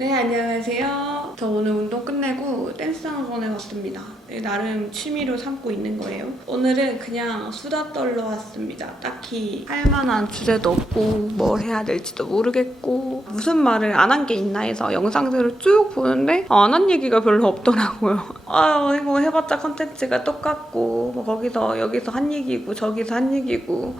네, 안녕하세요. 저 오늘 운동 끝내고 댄스 학원에 왔습니다. 네, 나름 취미로 삼고 있는 거예요. 오늘은 그냥 수다 떨러 왔습니다. 딱히 할 만한 주제도 없고 뭘 해야 될지도 모르겠고 무슨 말을 안 한 게 있나 해서 영상들을 쭉 보는데 안 한 얘기가 별로 없더라고요. 아 이거 해봤자 컨텐츠가 똑같고 뭐 거기서 여기서 한 얘기고 저기서 한 얘기고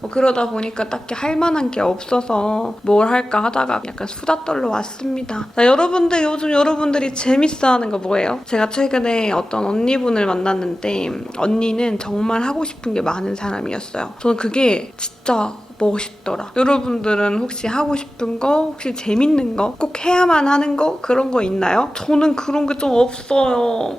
뭐 그러다 보니까 딱히 할 만한 게 없어서 뭘 할까 하다가 약간 수다 떨러 왔습니다. 자, 여러분들 요즘 여러분들이 재밌어하는 거 뭐예요? 제가 최근에 어떤 언니분을 만났는데 언니는 정말 하고 싶은 게 많은 사람이었어요. 저는 그게 진짜 멋있더라. 여러분들은 혹시 하고 싶은 거, 혹시 재밌는 거, 꼭 해야만 하는 거 그런 거 있나요? 저는 그런 게 좀 없어요.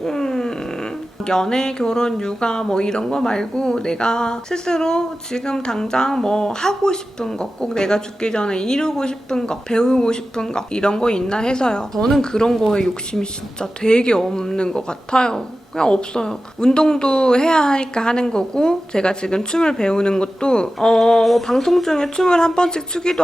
음. 연애, 결혼, 육아 뭐 이런 거 말고 내가 스스로 지금 당장 뭐 하고 싶은 거, 꼭 내가 죽기 전에 이루고 싶은 거, 배우고 싶은 거 이런 거 있나 해서요. 저는 그런 거에 욕심이 진짜 되게 없는 것 같아요. 그냥 없어요. 운동도 해야 하니까 하는 거고 제가 지금 춤을 배우는 것도 어 방송 중에 춤을 한 번씩 추기도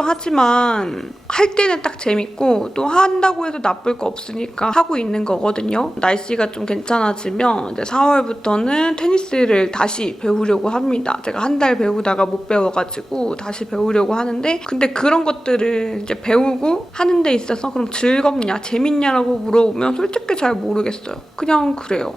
하지만 할 때는 딱 재밌고 또 한다고 해도 나쁠 거 없으니까 하고 있는 거거든요. 날씨가 좀 괜찮아지면 이제 4월부터는 테니스를 다시 배우려고 합니다. 제가 한 달 배우다가 못 배워가지고 다시 배우려고 하는데 근데 그런 것들을 이제 배우고 하는 데 있어서 그럼 즐겁냐 재밌냐라고 물어보면 솔직히 잘 모르겠어요. 그냥 그래요.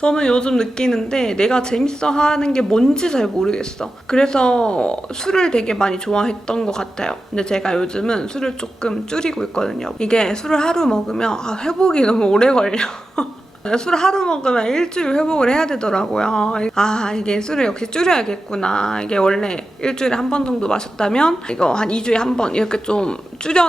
저는 요즘 느끼는데 내가 재밌어 하는 게 뭔지 잘 모르겠어. 그래서 술을 되게 많이 좋아했던 것 같아요. 근데 제가 요즘은 술을 조금 줄이고 있거든요. 이게 술을 하루 먹으면 아, 회복이 너무 오래 걸려. 술 하루 먹으면 일주일 회복을 해야 되더라고요. 아, 이게 술을 역시 줄여야겠구나. 이게 원래 일주일에 한 번 정도 마셨다면 이거 한 2주에 한 번 이렇게 좀 줄여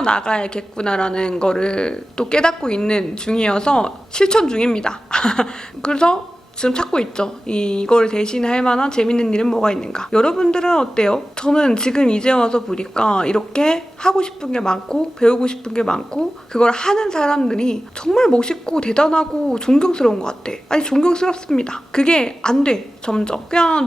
나가야겠구나라는 거를 또 깨닫고 있는 중이어서 실천 중입니다. 그래서 지금 찾고 있죠. 이걸 대신할 만한 재밌는 일은 뭐가 있는가? 여러분들은 어때요? 저는 지금 이제 와서 보니까 이렇게 하고 싶은 게 많고 배우고 싶은 게 많고 그걸 하는 사람들이 정말 멋있고 대단하고 존경스러운 것 같아. 아니 존경스럽습니다. 그게 안 돼. 점점. 그냥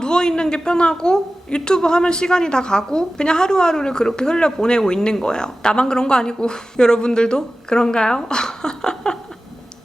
누워 있는 게 편하고 유튜브 하면 시간이 다 가고 그냥 하루하루를 그렇게 흘려 보내고 있는 거예요. 나만 그런 거 아니고 여러분들도 그런가요?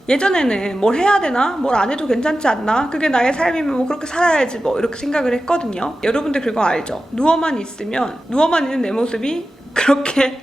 예전에는 뭘 해야 되나? 뭘 안 해도 괜찮지 않나? 그게 나의 삶이면 뭐 그렇게 살아야지 뭐 이렇게 생각을 했거든요. 여러분들 그거 알죠? 누워만 있으면 누워만 있는 내 모습이 그렇게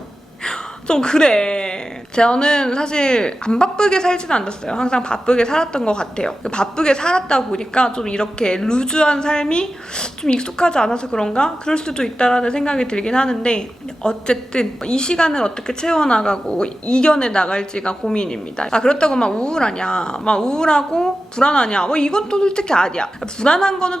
좀 그래. 저는 사실 안 바쁘게 살지는 않았어요. 항상 바쁘게 살았던 것 같아요. 바쁘게 살았다 보니까 좀 이렇게 루즈한 삶이 좀 익숙하지 않아서 그런가? 그럴 수도 있다라는 생각이 들긴 하는데 어쨌든 이 시간을 어떻게 채워나가고 이겨내 나갈지가 고민입니다. 아 그렇다고 막 우울하냐? 막 우울하고 불안하냐? 뭐 이건 또 솔직히 아니야. 불안한 거는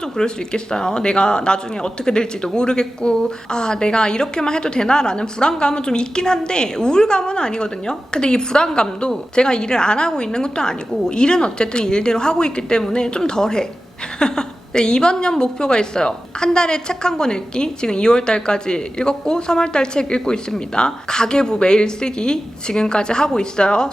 좀 그럴 수 있겠어요. 내가 나중에 어떻게 될지도 모르겠고 아 내가 이렇게만 해도 되나라는 불안감은 좀 있긴 한데 우울감은 아니거든요. 근데 이 불안감도 제가 일을 안 하고 있는 것도 아니고 일은 어쨌든 일대로 하고 있기 때문에 좀 덜해. 네, 이번 년 목표가 있어요. 한 달에 책 한 권 읽기. 지금 2월 달까지 읽었고 3월 달 책 읽고 있습니다. 가계부 매일 쓰기 지금까지 하고 있어요.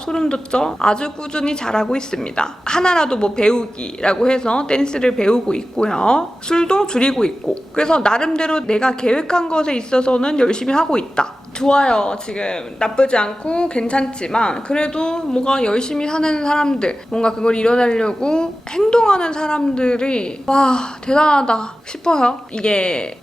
소름 돋죠? 아주 꾸준히 잘하고 있습니다. 하나라도 뭐 배우기라고 해서 댄스를 배우고 있고요. 술도 줄이고 있고. 그래서 나름대로 내가 계획한 것에 있어서는 열심히 하고 있다. 좋아요. 지금 나쁘지 않고 괜찮지만 그래도 뭔가 열심히 사는 사람들, 뭔가 그걸 이뤄내려고 행동하는 사람들이 와 대단하다 싶어요. 이게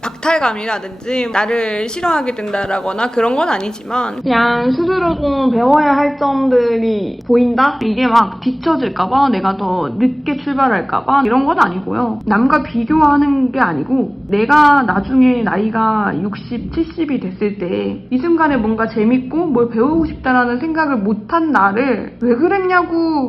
박탈감이라든지 나를 싫어하게 된다라거나 그런 건 아니지만 그냥 스스로 좀 배워야 할 점들이 보인다? 이게 막 뒤처질까봐 내가 더 늦게 출발할까봐 이런 건 아니고요. 남과 비교하는 게 아니고 내가 나중에 나이가 60, 70이 됐을 때이 순간에 뭔가 재밌고 뭘 배우고 싶다라는 생각을 못한 나를 왜 그랬냐고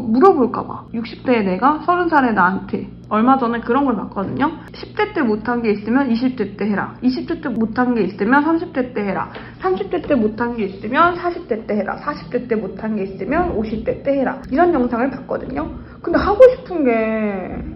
물어볼까봐 60대의 내가 30살의 나한테 얼마 전에 그런 걸 봤거든요. 10대 때 못한 게 있으면 20대 때 해라. 20대 때 못한 게 있으면 30대 때 해라. 30대 때 못한 게 있으면 40대 때 해라. 40대 때 못한 게 있으면 50대 때 해라. 이런 영상을 봤거든요. 근데 하고 싶은 게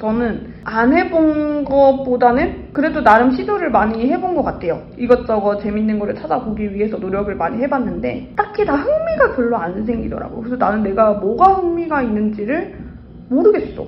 저는 안 해본 것보다는 그래도 나름 시도를 많이 해본 것 같아요. 이것저것 재밌는 거를 찾아보기 위해서 노력을 많이 해봤는데 딱히 다 흥미가 별로 안 생기더라고. 그래서 나는 내가 뭐가 흥미가 있는지를 모르겠어.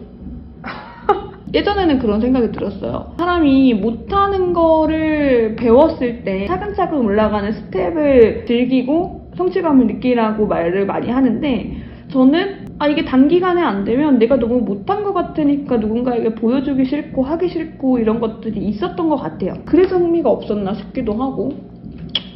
예전에는 그런 생각이 들었어요. 사람이 못하는 거를 배웠을 때 차근차근 올라가는 스텝을 즐기고 성취감을 느끼라고 말을 많이 하는데 저는 아 이게 단기간에 안 되면 내가 너무 못한 것 같으니까 누군가에게 보여주기 싫고 하기 싫고 이런 것들이 있었던 것 같아요. 그래서 흥미가 없었나 싶기도 하고.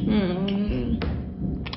음.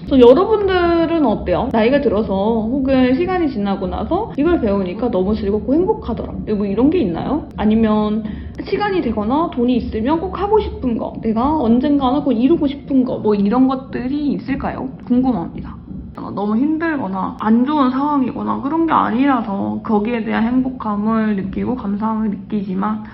그래서 여러분들은 어때요? 나이가 들어서 혹은 시간이 지나고 나서 이걸 배우니까 너무 즐겁고 행복하더라. 뭐 이런 게 있나요? 아니면 시간이 되거나 돈이 있으면 꼭 하고 싶은 거, 내가 언젠가는 꼭 이루고 싶은 거, 뭐 이런 것들이 있을까요? 궁금합니다. 어, 너무 힘들거나 안 좋은 상황이거나 그런 게 아니라서 거기에 대한 행복감을 느끼고 감사함을 느끼지만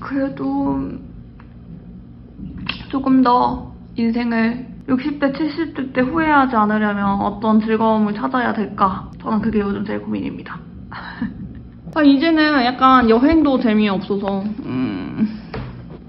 그래도 조금 더 인생을 60대, 70대 때 후회하지 않으려면 어떤 즐거움을 찾아야 될까? 저는 그게 요즘 제일 고민입니다. 아, 이제는 약간 여행도 재미없어서, 음.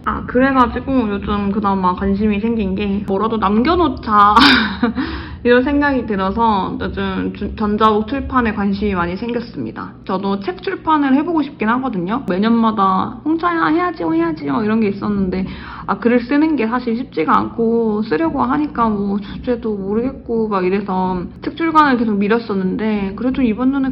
아, 그래가지고 요즘 그나마 관심이 생긴 게 뭐라도 남겨놓자. 이런 생각이 들어서 요즘 주- 전자북 출판에 관심이 많이 생겼습니다. 저도 책 출판을 해보고 싶긴 하거든요. 매년마다 홍차야 해야지요 해야지요 이런 게 있었는데 아 글을 쓰는 게 사실 쉽지가 않고 쓰려고 하니까 뭐 주제도 모르겠고 막 이래서 책 출간을 계속 미뤘었는데 그래도 이번에는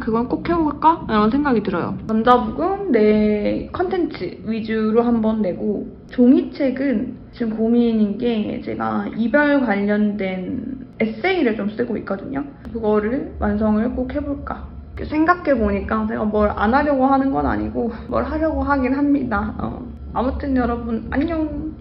그건 꼭 해볼까? 이런 생각이 들어요. 전자북은 내 컨텐츠 위주로 한번 내고 종이책은 지금 고민인 게 제가 이별 관련된 에세이를 좀 쓰고 있거든요. 그거를 완성을 꼭 해볼까. 생각해 보니까 제가 뭘 안 하려고 하는 건 아니고 뭘 하려고 하긴 합니다. 어. 아무튼 여러분 안녕.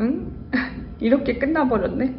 응? 이렇게 끝나버렸네.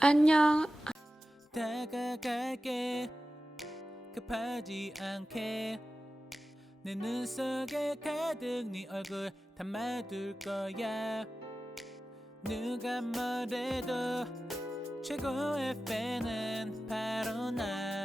안녕. 다가갈게 급하지 않게 내 눈 속에 가득 네 얼굴 담아둘 거야 누가 뭐래도 최고의 팬은 바로 나.